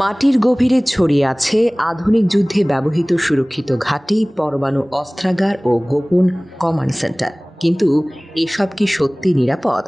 মাটির গভীরে ছড়িয়ে আছে আধুনিক যুদ্ধে ব্যবহৃত সুরক্ষিত ঘাঁটি, পরমাণু অস্ত্রাগার ও গোপন কমান্ড সেন্টার। কিন্তু এসব কি সত্যি নিরাপদ?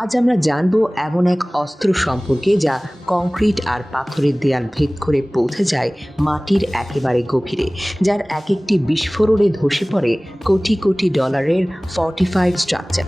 আজ আমরা জানব এমন এক অস্ত্র সম্পর্কে যা কংক্রিট আর পাথরের দেয়াল ভেদ করে পৌঁছে যায় মাটির একেবারে গভীরে, যার এক একটি বিস্ফোরণে ধসে পড়ে কোটি কোটি ডলারের ফর্টিফাইড স্ট্রাকচার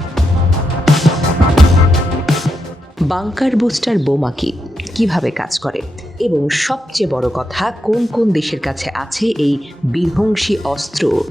বাংকার বুস্টার বোমা কি? কীভাবে কাজ করে? এবং সবচেয়ে বড় কথা কোন কোন দেশের কাছে আছে এই বিধ্বংসী অস্ত্র?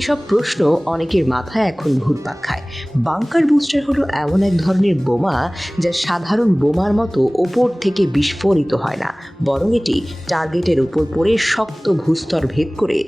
এসব প্রশ্ন অনেকের মাথায় এখন ঘুরপাক খায়। বাংকার বুস্টার হলো এমন এক ধরনের বোমা যা সাধারণ বোমার মতো ওপর থেকে বিস্ফোরিত হয় না, বরং এটি টার্গেটের উপর পড়ে শক্ত ভূস্তর ভেদ করে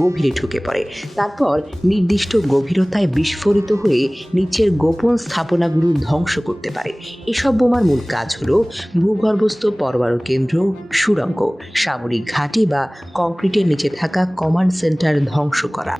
গভীরে ঢুকে পড়ে। তারপর নির্দিষ্ট গভীরতায় বিস্ফোরিত হয়ে নিচের গোপন স্থাপনাগুলো ধ্বংস করতে পারে। এসব বোমার মূল কাজ হলো ভূগর্ভস্থ পরমাণু কেন্দ্র, সুড়ঙ্গ, সামরিক ঘাঁটি বা কংক্রিটের নিচে থাকা কমান্ড সেন্টার ধ্বংস করা।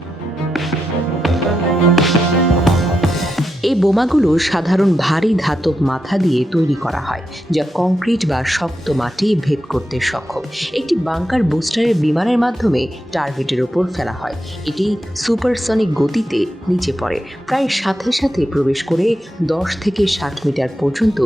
এই বোমাগুলো সাধারণ ভারী ধাতব মাথা দিয়ে তৈরি করা হয়, যা কংক্রিট বা শক্ত মাটি ভেদ করতে সক্ষম। একটি বাংকার বুস্টারের বিমানের মাধ্যমে টার্গেটের ওপর ফেলা হয়। এটি সুপারসনিক গতিতে নিচে পড়ে, প্রায় সাথে সাথে প্রবেশ করে দশ থেকে ষাট মিটার পর্যন্ত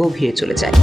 গভীরে চলে যায়।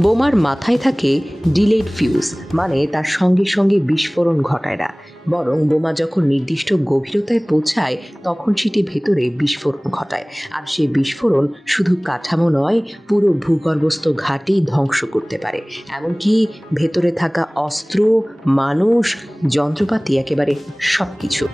বোমার মাথায় থাকে ডিলেড ফিউজ মানে তার সঙ্গে সঙ্গে বিস্ফোরণ ঘটায় না। বরং বোমা যখন নির্দিষ্ট গভীরতায় পৌঁছায়, তখন সেটি ভেতরে বিস্ফোরণ ঘটায়। আর সেই বিস্ফোরণ শুধু কাঠামো নয়, পুরো ভূগর্ভস্থ ঘাটি ধ্বংস করতে পারে। এমনকি ভেতরে থাকা অস্ত্র, মানুষ, যন্ত্রপাতি, একেবারে সব কিছু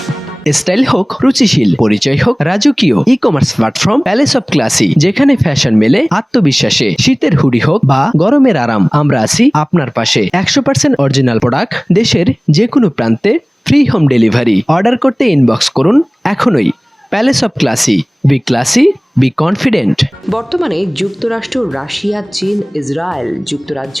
স্টাইল হোক, রুচিশীল, পরিচয় হোক, রাজকীয় e commerce platform palace of classy যেখানে ফ্যাশন মেলে, আত্মবিশ্বাসে, শীতের হুডি হোক বা গরমের আরাম, আমরা আছি আপনার পাশে। একশো পার্সেন্ট অরিজিনাল প্রোডাক্ট দেশের যে কোনো প্রান্তে ফ্রি হোম ডেলিভারি অর্ডার করতে ইনবক্স করুন এখনই। Palace of classy be classy be confident বর্তমানে যুক্তরাষ্ট্র, রাশিয়া, চীন, ইসরায়েল, যুক্তরাজ্য,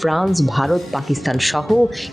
ফ্রান্স, ভারত, পাকিস্তান সহ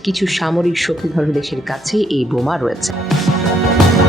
কিছু সামরিক শক্তিধর দেশের কাছে এই বোমা রয়েছে। Thank you.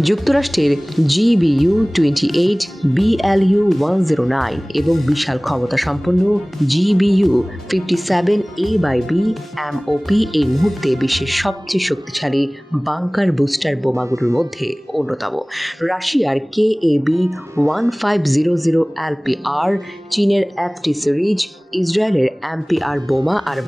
যুক্তরাষ্ট্রের GBU twenty eight BLU one zero nine এবং বিশাল ক্ষমতা সম্পন্ন GBU fifty seven A by B MOP এই মুহূর্তে বিশ্বের সবচেয়ে শক্তিশালী বাংকার বুস্টার বোমাগুলোর মধ্যে অন্যতম। রাশিয়ার K A B one five zero zero LPR চীনের এফটি সিরিজ ইসরায়েলের এমপিআর বোমা আর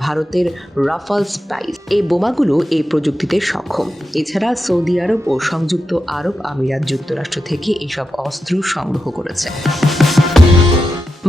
ভারতের রাফাল স্পাইস এই বোমাগুলো এই প্রযুক্তিতে সক্ষম। এছাড়া সৌদি আরব ও সংযুক্ত আরব আমিরাত যুক্তরাষ্ট্র থেকে এসব অস্ত্র সংগ্রহ করেছে।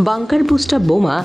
বাংকার বুস্টা বোমা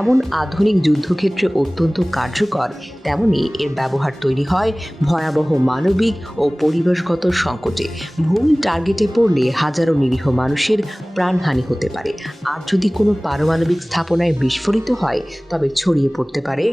এমন আধুনিক যুদ্ধক্ষেত্রে অত্যন্ত কার্যকর, তেমনি এর ব্যবহার তৈরি হয় ভয়াবহ মানবিক ও পরিবেশগত সংকটে। ভুল টার্গেটে পড়লে হাজারো নিরীহ মানুষের প্রাণহানি হতে পারে। আর যদি কোনো পারমাণবিক স্থাপনায় বিস্ফোরিত হয়, তবে ছড়িয়ে পড়তে পারে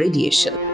রেডিয়েশন।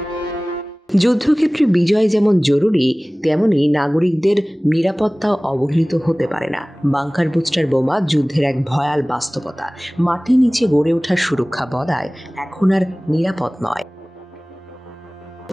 যুদ্ধক্ষেত্রে বিজয় যেমন জরুরি, তেমনি নাগরিকদের নিরাপত্তাও অবহেলিত হতে পারে না। বাংকার বুস্টার বোমা যুদ্ধের এক ভয়াল বাস্তবতা। মাটির নিচে গড়ে ওঠা সুরক্ষা বলায় এখন আর নিরাপদ নয়।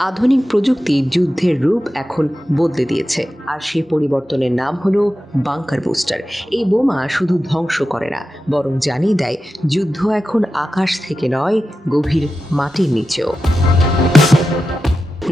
আধুনিক প্রযুক্তি যুদ্ধের রূপ এখন বদলে দিয়েছে। আর সে পরিবর্তনের নাম হলো বাংকার বুস্টার। এই বোমা শুধু ধ্বংস করে না, বরং জানিয়ে দেয়, যুদ্ধ এখন আকাশ থেকে নয়, গভীর মাটির নিচেও।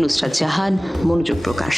নুসরাত জাহান মনোযোগ প্রকাশ।